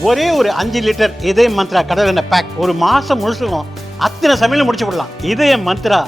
ஒரே ஒரு அஞ்சு லிட்டர் இதய மந்த்ரா கடல் எண்ணெய் பேக் ஒரு மாசம் முழுசுக்கும் அத்தனை சமையலும் முடிச்சு விடலாம். இதய மந்த்ரா.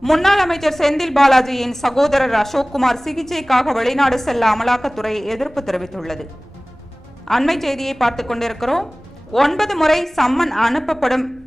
முன்னாள் அமைச்சர் செந்தில் பாலாஜியின் சகோதரர் அசோக்குமார் சிகிச்சைக்காக வெளிநாடு செல்ல அமலாக்கத்துறை எதிர்ப்பு தெரிவித்துள்ளது. அண்மை செய்தியை பார்த்து கொண்டிருக்கிறோம். ஒன்பது முறை சம்மன் அனுப்பப்படும்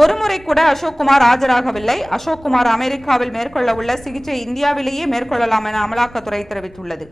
ஒரு முறை கூட அசோக்குமார் ஆஜராகவில்லை. அசோக்குமார் அமெரிக்காவில் மேற்கொள்ள உள்ள சிகிச்சை இந்தியாவிலேயே மேற்கொள்ளலாம் என அமலாக்கத்துறை தெரிவித்துள்ளது.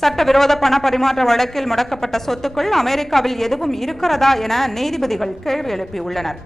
சட்டவிரோத பண பரிமாற்ற வழக்கில் முடக்கப்பட்ட சொத்துக்கள் அமெரிக்காவில் எதுவும் இருக்கிறதா என நீதிபதிகள் கேள்வி எழுப்பியுள்ளனர்.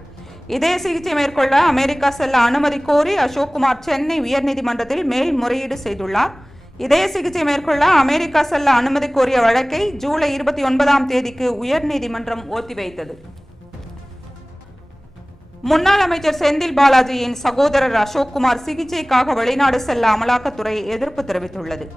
இதே சிகிச்சை மேற்கொள்ள அமெரிக்கா செல்ல அனுமதி கோரி அசோக்குமார் சென்னை உயர்நீதிமன்றத்தில் மேல்முறையீடு செய்துள்ளார். இதே சிகிச்சை மேற்கொள்ள அமெரிக்கா செல்ல அனுமதி கோரிய வழக்கை ஜூலை இருபத்தி ஒன்பதாம் தேதிக்கு உயர்நீதிமன்றம் ஒத்திவைத்தது. முன்னாள் அமைச்சர் செந்தில் பாலாஜியின் சகோதரர் அசோக்குமார் சிகிச்சைக்காக வெளிநாடு செல்ல அமலாக்கத்துறை எதிர்ப்பு தெரிவித்துள்ளது.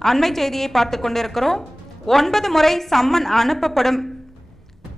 அண்மை செய்தியை பார்த்து கொண்டிருக்கிறோம். ஒன்பது முறை சம்மன் அனுப்பப்படும்.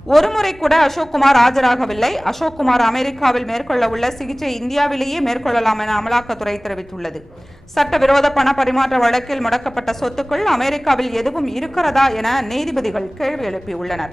ஒரு முறை கூட அசோக்குமார் ஆஜராகவில்லை. அசோக்குமார் அமெரிக்காவில் மேற்கொள்ள உள்ள சிகிச்சை இந்தியாவிலேயே மேற்கொள்ளலாம் என அமலாக்கத்துறை தெரிவித்துள்ளது. சட்டவிரோத பண பரிமாற்ற வழக்கில் முடக்கப்பட்ட சொத்துக்கள் அமெரிக்காவில் எதுவும் இருக்கிறதா என நீதிபதிகள் கேள்வி எழுப்பியுள்ளனர்.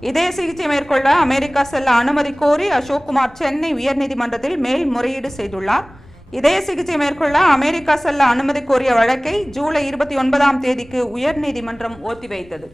இதே சிகிச்சை மேற்கொள்ள அமெரிக்கா செல்ல அனுமதி கோரி அசோக்குமார் சென்னை உயர்நீதிமன்றத்தில் மேல்முறையீடு செய்துள்ளார். இதே சிகிச்சை மேற்கொள்ள அமெரிக்கா செல்ல அனுமதி கோரிய வழக்கை ஜூலை இருபத்தி ஒன்பதாம் தேதிக்கு உயர்நீதிமன்றம் ஒத்திவைத்தது.